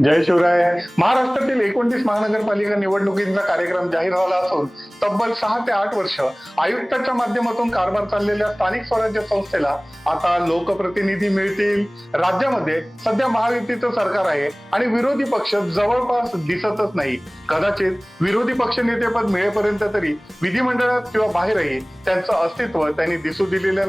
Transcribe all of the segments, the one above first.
जय शिवराय. महाराष्ट्रातील एकोणतीस महानगरपालिका निवडणुकीचा कार्यक्रम जाहीर झाला असून तब्बल सहा ते आठ वर्ष आयुक्ताच्या माध्यमातून कारभार चाललेल्या स्थानिक स्वराज्य संस्थेला आता लोकप्रतिनिधी मिळतील. राज्यामध्ये सध्या महायुतीचं सरकार आहे आणि विरोधी पक्ष जवळपास दिसतच नाही. कदाचित विरोधी पक्ष नेतेपद मिळेपर्यंत तरी विधिमंडळात किंवा बाहेरही त्यांचं अस्तित्व त्यांनी दिसू दिलेलं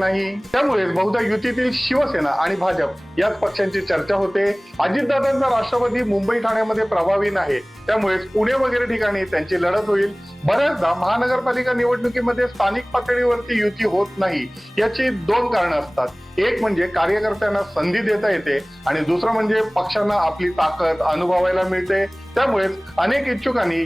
नाही. त्यामुळे बहुधा युतीतील शिवसेना आणि भाजप याच पक्षांची चर्चा होते. अजितदादांचा राष्ट्रवादी मुंबई ठाण्यामध्ये प्रभावी नाही त्यामुळे पुणे वगैरे ठिकाणी त्यांची लढत होईल. बऱ्याचदा महानगरपालिका निवडणुकीमध्ये स्थानिक पातळीवरती युती होत नाही याची दोन कारणं असतात. एक म्हणजे कार्यकर्त्यांना संधी देता येते आणि दुसरं म्हणजे पक्षांना आपली ताकद अनुभवायला मिळते. त्यामुळेच अनेक इच्छुकांनी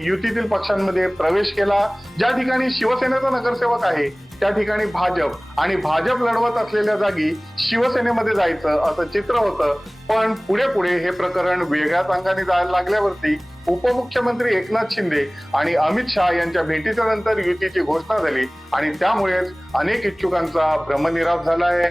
युतीतील पक्षांमध्ये प्रवेश केला. ज्या ठिकाणी शिवसेनेचा नगरसेवक आहे त्या ठिकाणी भाजप आणि भाजप लढवत असलेल्या जागी शिवसेनेमध्ये जायचं असं चित्र होतं. पण पुढे पुढे हे प्रकरण वेगळ्याच अंगाने जायला लागल्यावरती उपमुख्यमंत्री एकनाथ शिंदे आणि अमित शहा यांच्या भेटीच्या नंतर युतीची घोषणा झाली आणि त्यामुळेच अनेक इच्छुकांचा भ्रमनिराश झाला आहे.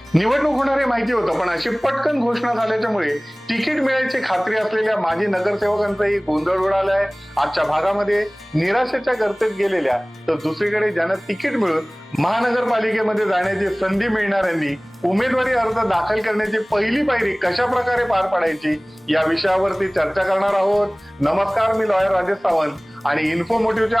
निवडणूक होणार हे माहिती होतं पण अशी पटकन घोषणा झाल्याच्यामुळे तिकीट मिळायची खात्री असलेल्या माजी नगरसेवकांचाही गोंधळ उडालाय. आजच्या भागामध्ये निराशेच्या गर्तेत गेलेल्या तर दुसरीकडे ज्यांना तिकीट मिळून महानगरपालिकेमध्ये जाण्याची संधी मिळणाऱ्यांनी उमेदवारी अर्ज दाखल करण्याची पहिली पायरी कशा प्रकारे पार पाडायची या विषयावरती चर्चा करणार आहोत. नमस्कार मी लॉयर राजेश सावंत आणि इन्फोमोटिव्हच्या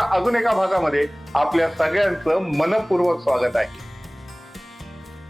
अजून एका भागामध्ये आपल्या सगळ्यांचं मनपूर्वक स्वागत आहे.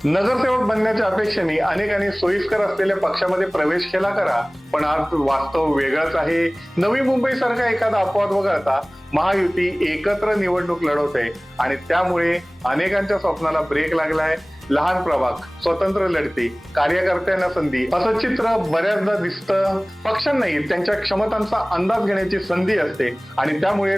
नगरसेवक बनण्याच्या अपेक्षेने अनेकांनी सोयीस्कर असलेल्या पक्षामध्ये प्रवेश केला करा पण आज वास्तव वेगळंच आहे. नवी मुंबई सारखा एखादा अपवाद वगळता महायुती एकत्र निवडणूक लढवते आणि त्यामुळे अनेकांच्या स्वप्नाला ब्रेक लागलाय. लहान प्रभाग स्वतंत्र लढती कार्यकर्त्यांना संधी असं चित्र बऱ्याचदा दिसतं पक्षांनाही त्यांच्या क्षमतांचा अंदाज घेण्याची संधी असते. आणि त्यामुळे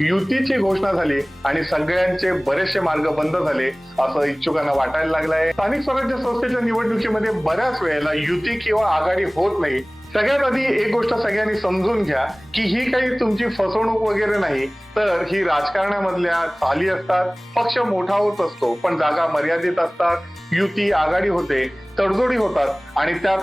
युतीची घोषणा झाली आणि सगळ्यांचे बरेचसे मार्ग बंद झाले असं इच्छुकांना वाटायला लागलंय. स्थानिक स्वराज्य संस्थेच्या निवडणुकीमध्ये बऱ्याच वेळेला युती किंवा आघाडी होत नाही. सगळ्यात आधी एक गोष्ट सगळ्यांनी समजून घ्या की ही काही तुमची फसवणूक वगैरे नाही. तर ही राजकारणामधल्या चाली असतात पक्ष मोठा होत असतो पण जागा मर्यादित असतात युती आघाडी होते तडजोडी होतात आणि त्यात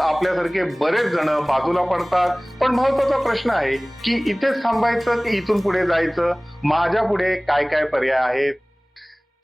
आपल्यासारखे बरेच जण बाजूला पडतात. पण महत्त्वाचा प्रश्न आहे की इथेच थांबायचं की इथून पुढे जायचं? माझ्या पुढे काय काय पर्याय आहेत?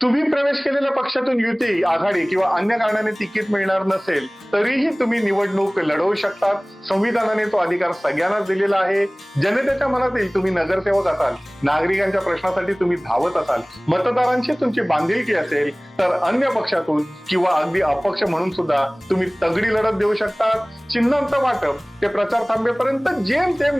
तुम्ही प्रवेश केलेल्या पक्षातून युती आघाडी किंवा अन्य कारणाने तिकीट मिळणार नसेल तरीही तुम्ही निवडणूक लढवू शकतात. संविधानाने तो अधिकार सगळ्यांनाच दिलेला आहे. जनतेच्या मनातील तुम्ही नगरसेवक असाल नागरिकांच्या प्रश्नासाठी तुम्ही धावत असाल मतदारांशी तुमची बांधिलकी असेल तर अन्य पक्षातून किंवा अगदी अपक्ष म्हणून सुद्धा तुम्ही तगडी लढत देऊ शकतात चिन्हांचं वाटप ते प्रचार थांबेपर्यंत जेम तेम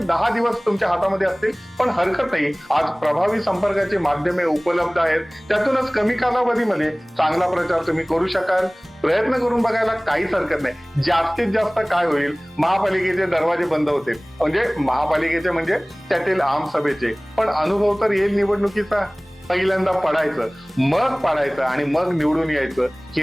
दहा दिवस तुमच्या हातामध्ये असतील पण हरकत नाही. आज प्रभावी संपर्काची माध्यमे उपलब्ध आहेत. त्यातूनच कमी कालावधीमध्ये चांगला प्रचार तुम्ही करू शकाल. प्रयत्न करून बघायला काहीच हरकत नाही. जास्तीत जास्त काय होईल? महापालिकेचे दरवाजे बंद होतील. म्हणजे महापालिकेचे म्हणजे त्यातील आमसभेचे. पण अनुभव तर येईल निवडणुकीचा. पहिल्यांदा पडायचं मग पाडायचं आणि मग निवडून यायचं ही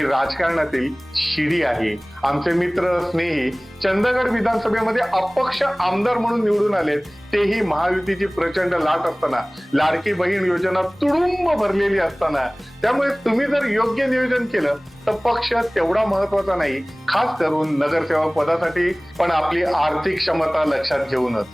राजकारणातील शिडी आहे. आमचे मित्र स्नेही चंदगड विधानसभेमध्ये अपक्ष आमदार म्हणून निवडून आलेत तेही महायुतीची प्रचंड लाट असताना लाडकी बहीण योजना तुडुंब भरलेली असताना. त्यामुळे तुम्ही जर योग्य नियोजन केलं तर पक्ष तेवढा महत्त्वाचा नाही. खास करून नगरसेवक पदासाठी पण आपली आर्थिक क्षमता लक्षात घेऊनच.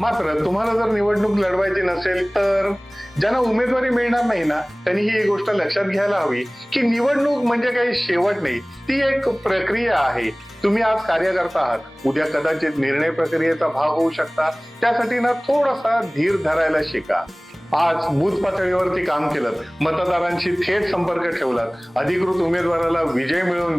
मात्र तुम्हाला जर निवडणूक लढवायची नसेल तर ज्यांना उमेदवारी मिळणार नाही ना त्यांनी ही एक गोष्ट लक्षात घ्यायला हवी की निवडणूक म्हणजे काही शेवट नाही ती एक प्रक्रिया आहे. तुम्ही आज कार्यकर्ता आहात उद्या कदाचित निर्णय प्रक्रियेचा भाग होऊ शकता त्यासाठी ना थोडासा धीर धरायला शिका. आज बूथ पातळीवरती काम केलं मतदारांशी थेट संपर्क ठेवलात अधिकृत उमेदवाराला विजय मिळवून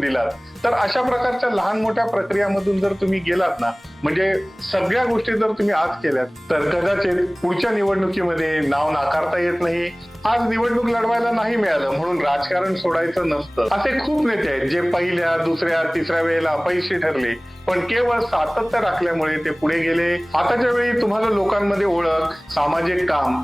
दिलात. तर अशा प्रकारच्या लहान मोठ्या प्रक्रियामधून जर तुम्ही गेलात ना म्हणजे सगळ्या गोष्टी जर तुम्ही आज केल्यात तर कदाचित पुढच्या निवडणुकीमध्ये नाव नाकारता येत नाही आज निवडणूक लढवायला नाही मिळालं म्हणून राजकारण सोडायचं नसतं. असे खूप नेते आहेत जे पहिल्या दुसऱ्या तिसऱ्या वेळेला अपयशी ठरले पण केवळ सातत्य राखल्यामुळे ते पुढे गेले. आताच्या वेळी तुम्हाला लोकांमध्ये ओळख सामाजिक काम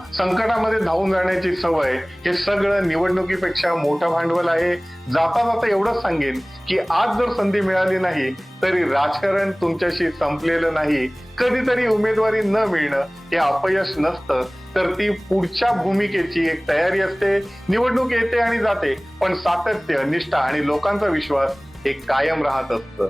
संकटामध्ये धावून जाण्याची सवय हे सगळं निवडणुकीपेक्षा मोठं भांडवल आहे. जाता जाता एवढंच सांगेन की आज जर संधी मिळाली नाही तरी राजकारण तुमच्याशी संपलेलं नाही. कधीतरी उमेदवारी न मिळणं हे अपयश नसतं. तर ती पुढच्या भूमिकेची एक तयारी असते. निवडणूक येते आणि जाते पण सातत्य निष्ठा आणि लोकांचा विश्वास हे कायम राहत असतं.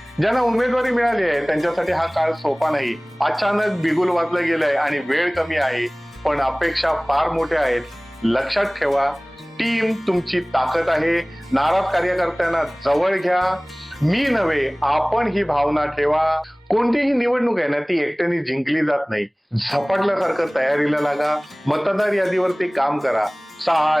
ज्यांना उमेदवारी मिळाली आहे त्यांच्यासाठी हा काळ सोपा नाही. अचानक बिगुल वाजलं गेलंय आणि वेळ कमी आहे पण अपेक्षा फार मोठ्या आहेत. लक्षात ठेवा टीम तुमची ताकद आहे. नाराज कार्यकर्त्यांना जवळ घ्या. मी नव्हे आपण ही भावना ठेवा. कोणतीही निवडणूक आहे ना ती एकट्याने जिंकली जात नाही. झपाटल्यासारखं तयारीला लागा. मतदार यादीवरती काम करा. सहा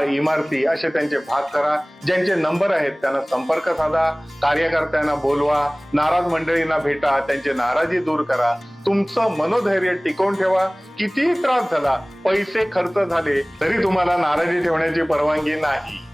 इमारती असे त्यांचे भाग करा. ज्यांचे नंबर आहेत त्यांना संपर्क साधा. कार्यकर्त्यांना बोलवा. नाराज मंडळींना भेटा. त्यांची नाराजी दूर करा. तुमचं मनोधैर्य टिकवून ठेवा. कितीही त्रास झाला पैसे खर्च झाले तरी तुम्हाला नाराजी ठेवण्याची परवानगी नाही.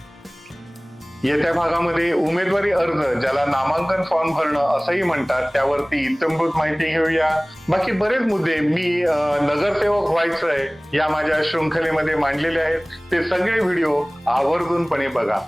येत्या भागामध्ये उमेदवारी अर्ज ज्याला नामांकन फॉर्म भरणं असंही म्हणतात त्यावरती इत्यंभूत माहिती घेऊया. बाकी बरेच मुद्दे मी अं, नगरसेवक व्हायचंय या माझ्या शृंखलेमध्ये मांडलेले आहेत. ते सगळे व्हिडिओ आवर्जूनपणे बघा.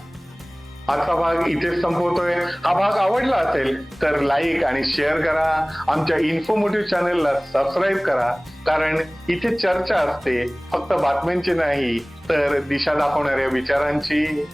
आजचा भाग इथेच संपवतोय. हा भाग आवडला असेल तर लाईक आणि शेअर करा. आमच्या इन्फॉर्मेटिव्ह चॅनेलला सबस्क्राईब करा. कारण इथे चर्चा असते फक्त बातम्यांची नाही तर दिशा दाखवणाऱ्या विचारांची.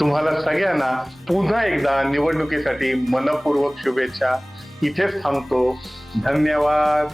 तुम्हाला सगळ्यांना पुन्हा एकदा निवडणुकीसाठी मनपूर्वक शुभेच्छा. इथेच थांबतो. धन्यवाद.